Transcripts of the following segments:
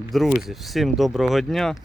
Друзі, всім доброго дня.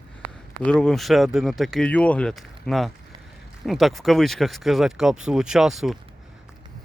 Зробимо ще один такий огляд на, ну так в кавичках сказати, капсулу часу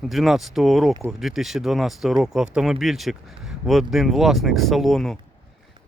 12 року, 2012 року автомобільчик в один власник салону.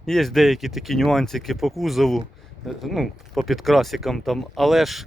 Є деякі такі нюансики по кузову, ну, по підкрасикам там, але ж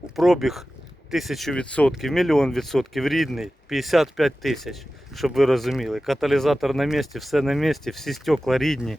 у пробіг тисячу відсотків, мільйон відсотків рідний, 55 тисяч, щоб ви розуміли. Каталізатор на місці, все на місці, всі стекла рідні.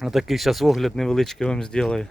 Отакий зараз огляд невеличкий вам зроблю.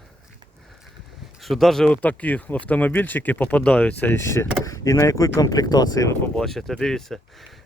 Що навіть отакі автомобільчики попадаються ще. І на якій комплектації ви побачите. Дивіться.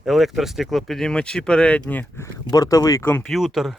Електростеклопідіймачі передні, бортовий комп'ютер,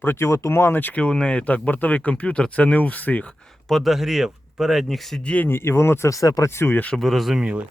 противотуманочки у неї. Так, бортовий комп'ютер це не у всіх. Подогрів передніх сидінь і воно це все працює, щоб ви розуміли.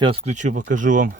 Зараз включу, покажу вам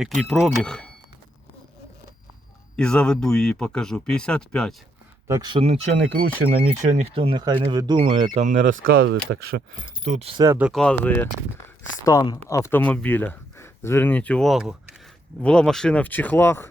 який пробіг і заведу її покажу. 55. Так що нічого не кручено, нічого ніхто нехай не видумує, там не розказує. Так що тут все доказує стан автомобіля. Зверніть увагу. Була машина в чехлах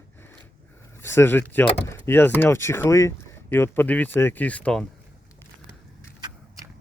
все життя. Я зняв чехли і от подивіться який стан.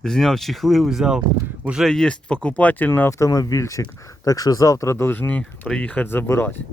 Зняв чехли, взяв. Уже є покупатель на автомобільчик. Так що завтра повинні приїхати забирати.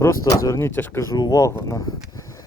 Просто зверніть, я ж кажу, увагу на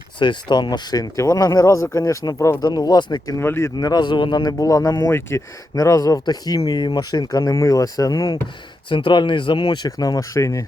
цей стан машинки. Вона не разу, звісно, правда, ну власник інвалід, ні разу вона не була на мойці, ні разу автохімії машинка не милася. Ну, центральний замочок на машині,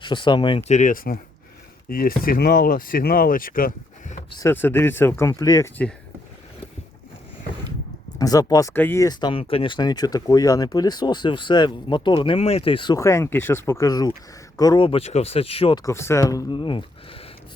що саме інтересне. Є сигнала, сигналочка. Все це дивіться в комплекті. Запаска є, там, звісно, нічого такого я не пилісосив, все, мотор не митий, сухенький, зараз покажу. Коробочка, все чітко, все, ну,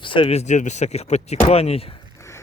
все везде без всяких підтікань.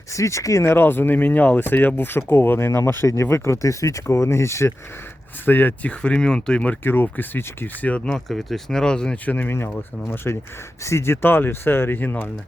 Свічки ні разу не мінялися, я був шокований на машині. Викрутив свічку, вони ще стоять тих времен тої маркировки свічки, всі однакові, тобто ні разу нічого не мінялося на машині. Всі деталі, все оригінальне.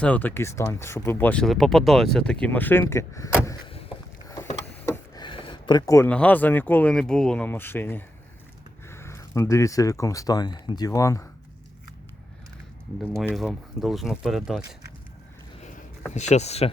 Це отакий стан, щоб ви бачили. Попадаються такі машинки. Прикольно, газа ніколи не було на машині. Дивіться в якому стані. Диван. Думаю вам должно передати. Зараз ще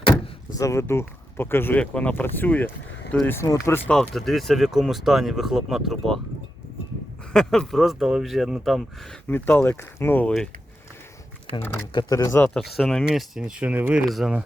заведу, покажу як вона працює. Тобто, ну от представте, дивіться в якому стані вихлопна труба. Просто взагалі, ну там металик новий. Каталізатор все на місці, нічого не вирізано.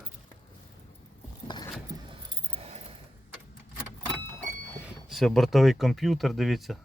Все, бортовий комп'ютер, дивіться.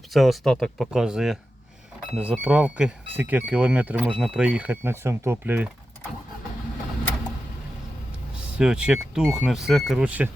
Це остаток показує заправки, скільки кілометрів можна проїхати на цьому топливі. Все, чек тухне, все коротше,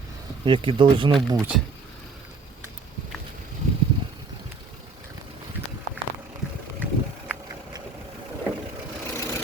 як і должно бути.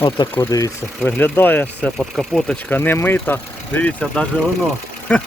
Отако дивіться, виглядає все, подкапоточка не мита. Дивіться, навіть воно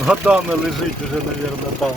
годами лежить вже, мабуть, там.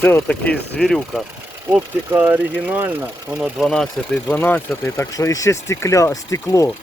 Це отакий звірюка. Оптика оригінальна, воно 12 12 так що іще стекля, стекло.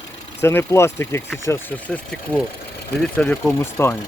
Це не пластик, як зараз, все, стекло. Дивіться в якому стані.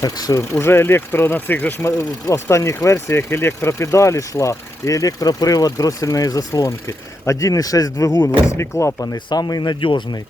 Так що вже електро на цих же останніх версіях електропедаль йшла і електропривод дросельної заслонки. 1,6 двигун, восьмиклапаний, самий надіжний.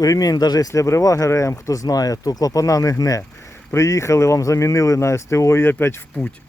Ремінь, навіть якщо обрива ГРМ, хто знає, то клапана не гне. Приїхали, вам замінили на СТО і опять в путь.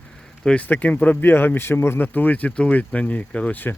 Тобто з таким пробігом ще можна тулити і тулити на ній. Коротше.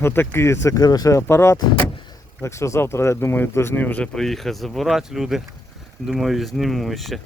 Отакий це коротше, апарат. Так що завтра, я думаю, повинні вже приїхати забирати люди. Думаю, зніму ще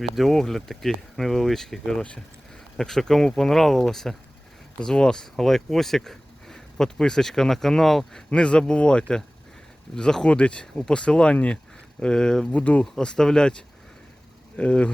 відеогляд такий невеличкий. Коротше. Так що кому понравилося, з вас лайкосик, підписочка на канал. Не забувайте заходить у посиланні, буду оставляти е,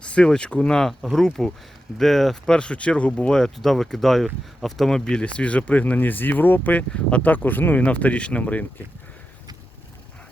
ссылочку на групу, де в першу чергу буває туди викидаю автомобілі свіжопригнані з Європи, а також ну, і на вторічному ринку.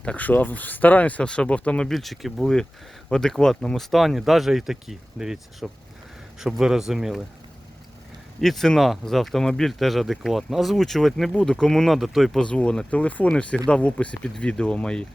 Так що стараємося, щоб автомобільчики були в адекватному стані, навіть і такі, дивіться, щоб, щоб ви розуміли. І ціна за автомобіль теж адекватна. Озвучувати не буду, кому треба, той позвонить. Телефони завжди в описі під відео мої.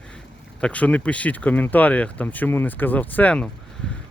Так що не пишіть в коментарях, там, чому не сказав ціну.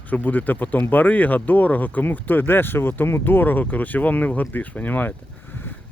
Що будете потім барига, дорого, кому хто дешево, тому дорого, коротше, вам не вгодиш, розумієте?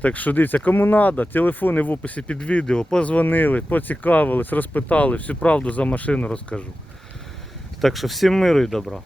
Так що дивіться, кому треба, телефони в описі під відео, позвонили, поцікавились, розпитали, всю правду за машину розкажу. Так що всім миру і добра.